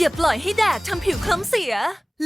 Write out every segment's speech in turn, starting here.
อย่าปล่อยให้แดดทำผิวคล้ำเสีย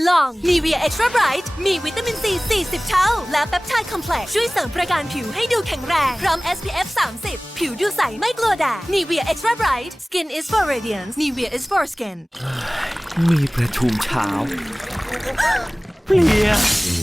ลอง Nivea Extra Bright มีวิตามินซี 40 เท่า และแปปไทด์คอมเพล็กซ์ช่วยเสริมประการผิวให้ดูแข็งแรง พร้อม SPF 30 ผิวดูใสไม่กลัวแดด Nivea Extra Bright Skin is for radiance Nivea is for skin มีประชุมเช้า เพลีย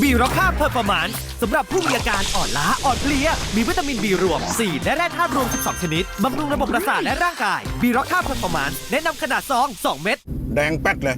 บีร็อกค่าเพอร์ฟอร์มานซ์สำหรับผู้มีอาการอ่อนล้าอ่อนเพลีย มีวิตามินบีรวม 4 และแร่ธาตุรวม 12 ชนิด บำรุงระบบประสาทและร่างกายบีร็อกค่าเพอร์ฟอร์มานซ์แนะนำขนาดซอง 2 เม็ด แดงแป๊ดเลย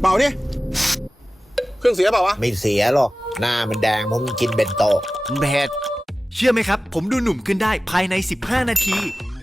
เป่าดิเครื่องเสียเปล่าวะ ไม่เสียหรอก หน้ามันแดงเพราะมันกินเบนโตะแบดเชื่อไหมครับ ผมดูหนุ่มขึ้นได้ภายใน 15 นาที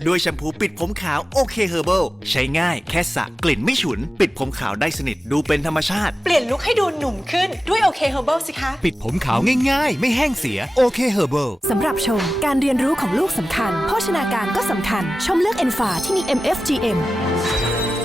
ด้วยแชมพูปิดผมขาวโอเคเฮอร์เบิลใช้ง่ายแค่สระกลิ่นไม่ฉุน ปิดผมขาวได้สนิทดูเป็นธรรมชาติ เปลี่ยนลุคให้ดูหนุ่มขึ้นด้วยโอเคเฮอร์เบิลสิคะ ปิดผมขาวง่ายๆ ไม่แห้งเสียโอเคเฮอร์เบิลสำหรับชมการเรียนรู้ของลูกสำคัญ โภชนาการก็สำคัญ ชมเลือกเอนฟาที่มี MFGM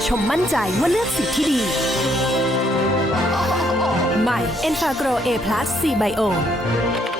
ชมมั่นใจว่าเลือกสิ่งที่ดี ใหม่ e n f a g r o w A Plus C Bio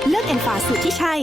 เลือกเอนฟาสูตรที่ใช่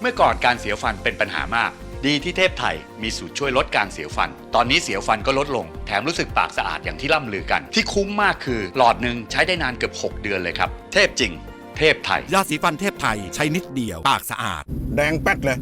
เมื่อก่อนการเสียวฟันเป็นปัญหามาก ดีที่เทพไทยมีสูตรช่วยลดการเสียวฟัน ตอนนี้เสียวฟันก็ลดลง แถมรู้สึกปากสะอาดอย่างที่ล่ำลือกัน ที่คุ้มมากคือ หลอดหนึ่งใช้ได้นานเกือบ 6 เดือนเลยครับ เทพจริง เทพไทย ยาสีฟันเทพไทยใช้นิดเดียว ปากสะอาด แดงแป๊ดเลย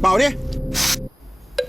เป่าดิ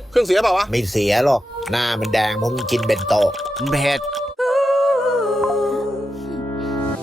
เครื่องเสียเปล่าวะ ไม่เสียหรอก หน้ามันแดงเพราะมันกินเบนโตะแบด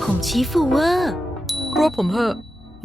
ผมชี้ฟูเวอร์ รวบผมเหอะ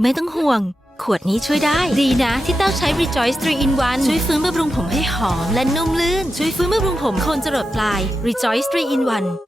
ไม่ต้องห่วง ขวดนี้ช่วยได้ ดีนะที่เต้าใช้ Rejoice 3 in 1ช่วยฟื้นบำรุงผมให้หอมและนุ่มลื่น ช่วยฟื้นบำรุงผมโคนจรดปลาย Rejoice 3 in 1